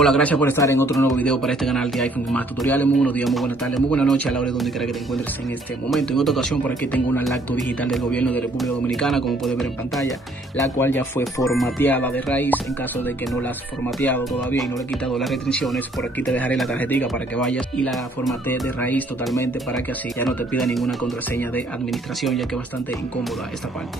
Hola, gracias por estar en otro nuevo video para este canal de iPhone y más tutoriales. Muy buenos días, muy buenas tardes, muy buenas noches a la hora de donde quiera que te encuentres en este momento. En otra ocasión por aquí tengo una lacto digital del gobierno de República Dominicana, como puedes ver en pantalla, la cual ya fue formateada de raíz. En caso de que no la has formateado todavía y no le he quitado las restricciones, por aquí te dejaré la tarjetita para que vayas y la formatees de raíz totalmente para que así ya no te pida ninguna contraseña de administración, ya que es bastante incómoda esta parte.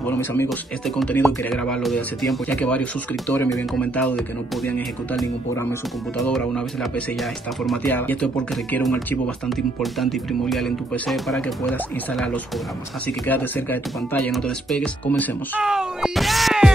Bueno, mis amigos, este contenido quería grabarlo de hace tiempo, ya que varios suscriptores me habían comentado de que no podían ejecutar ningún programa su computadora una vez la PC ya está formateada. Y esto es porque requiere un archivo bastante importante y primordial en tu PC para que puedas instalar los programas. Así que quédate cerca de tu pantalla, no te despegues. Comencemos. Oh,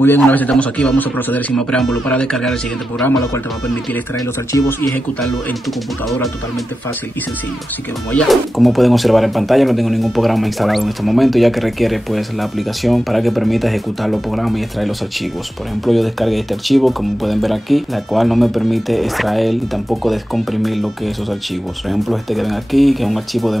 Muy bien, una vez estamos aquí, vamos a proceder sin más preámbulo para descargar el siguiente programa, lo cual te va a permitir extraer los archivos y ejecutarlo en tu computadora totalmente fácil y sencillo. Así que vamos allá. Como pueden observar en pantalla, no tengo ningún programa instalado en este momento, ya que requiere pues la aplicación para que permita ejecutar los programas y extraer los archivos. Por ejemplo, yo descargué este archivo, como pueden ver aquí, la cual no me permite extraer y tampoco descomprimir lo que es esos archivos. Por ejemplo, este que ven aquí, que es un archivo de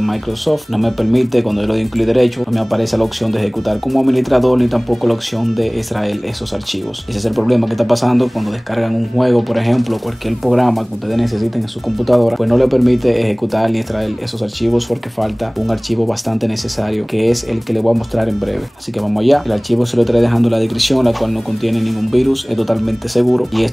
Microsoft, no me permite, cuando yo le doy un clic derecho, no me aparece la opción de ejecutar como administrador, ni tampoco la opción de extraer esos archivos. Ese es el problema que está pasando cuando descargan un juego, por ejemplo, cualquier programa que ustedes necesiten en su computadora, pues no le permite ejecutar ni extraer esos archivos porque falta un archivo bastante necesario que es el que le voy a mostrar en breve. Así que vamos allá. El archivo se lo estaré dejando en la descripción, la cual no contiene ningún virus, es totalmente seguro y es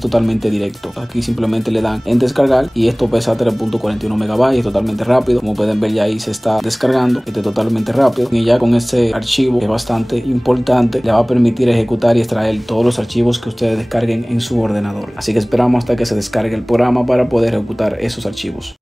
totalmente directo. Aquí simplemente le dan en descargar y esto pesa 3.41 megabytes, es totalmente rápido. Como pueden ver ya ahí se está descargando, este totalmente rápido y ya con este archivo que es bastante importante le va a permitir ejecutar y extraer todos los archivos que ustedes descarguen en su ordenador. Así que esperamos hasta que se descargue el programa para poder ejecutar esos archivos.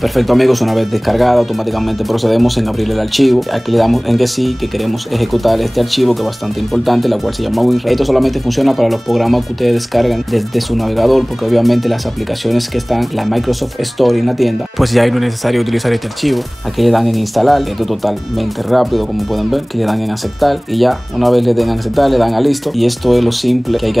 Perfecto amigos, una vez descargado automáticamente procedemos en abrir el archivo. Aquí le damos en que sí, que queremos ejecutar este archivo que es bastante importante, la cual se llama WinRAR. Esto solamente funciona para los programas que ustedes descargan desde su navegador, porque obviamente las aplicaciones que están en la Microsoft Store en la tienda, pues ya no es necesario utilizar este archivo. Aquí le dan en instalar, esto es totalmente rápido como pueden ver, que le dan en aceptar y ya una vez le den en aceptar, le dan a listo y esto es lo simple que hay que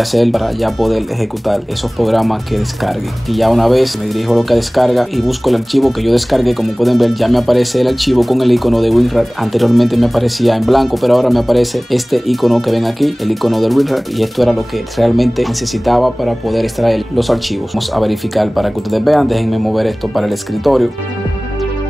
hacer para ya poder ejecutar esos programas que descarguen. Y ya una vez me dirijo a lo que descarga y busco el archivo que yo descargué, como pueden ver, ya me aparece el archivo con el icono de WinRAR. Anteriormente me aparecía en blanco, pero ahora me aparece este icono que ven aquí, el icono de WinRAR, y esto era lo que realmente necesitaba para poder extraer los archivos. Vamos a verificar para que ustedes vean, déjenme mover esto para el escritorio.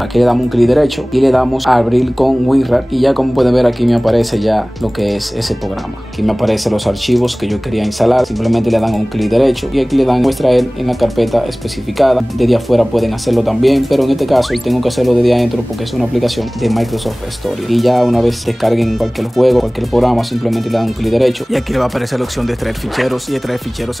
Aquí le damos un clic derecho y le damos a abrir con WinRAR y ya como pueden ver aquí me aparece ya lo que es ese programa. Aquí me aparecen los archivos que yo quería instalar. Simplemente le dan un clic derecho y aquí le dan muestra él en la carpeta especificada. Desde afuera pueden hacerlo también, pero en este caso tengo que hacerlo desde adentro porque es una aplicación de Microsoft Story. Y ya una vez descarguen cualquier juego, cualquier programa, simplemente le dan un clic derecho y aquí le va a aparecer la opción de extraer ficheros y extraer ficheros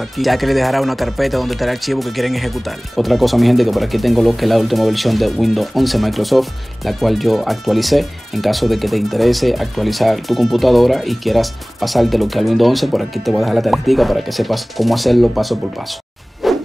aquí, ya que le dejará una carpeta donde está el archivo que quieren ejecutar. Otra cosa mi gente que por aquí tengo lo que es la última versión de Windows 11 Microsoft, la cual yo actualicé. En caso de que te interese actualizar tu computadora y quieras pasarte lo que al Windows 11, por aquí te voy a dejar la tarjetita para que sepas cómo hacerlo paso por paso.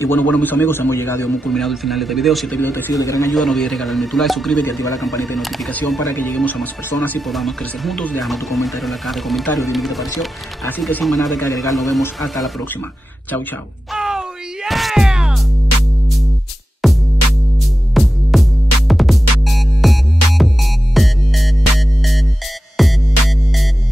Y bueno, bueno mis amigos, hemos llegado y hemos culminado el final de este video. Si este video te ha sido de gran ayuda, no olvides regalarme tu like, suscríbete y activa la campanita de notificación para que lleguemos a más personas y podamos crecer juntos. Déjame tu comentario en la caja de comentarios, dime qué te pareció. Así que sin más nada que agregar, nos vemos hasta la próxima. Chau, chau.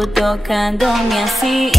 Tú tocándome así,